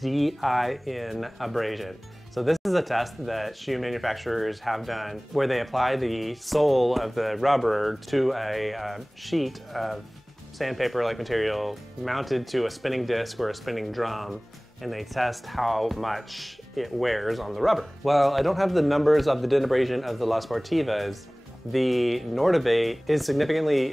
DIN abrasion. So this is a test that shoe manufacturers have done where they apply the sole of the rubber to a uh, sheet of sandpaper-like material mounted to a spinning disc or a spinning drum and they test how much it wears on the rubber. Well, I don't have the numbers of the DIN abrasion of the La Sportivas, the Nortiv8 is significantly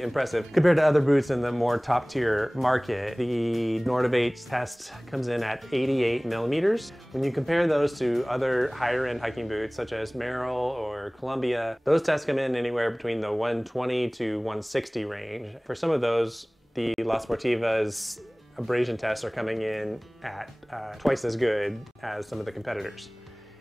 impressive compared to other boots in the more top tier market. The Nortiv8 test comes in at 88 millimeters. When you compare those to other higher end hiking boots such as Merrell or Columbia, those tests come in anywhere between the 120 to 160 range. For some of those, the La Sportivas abrasion tests are coming in at uh, twice as good as some of the competitors.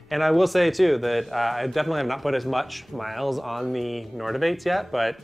And I will say too that uh, I definitely have not put as much miles on the Nortiv8s yet, but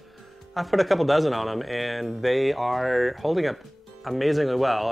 I've put a couple dozen on them and they are holding up amazingly well.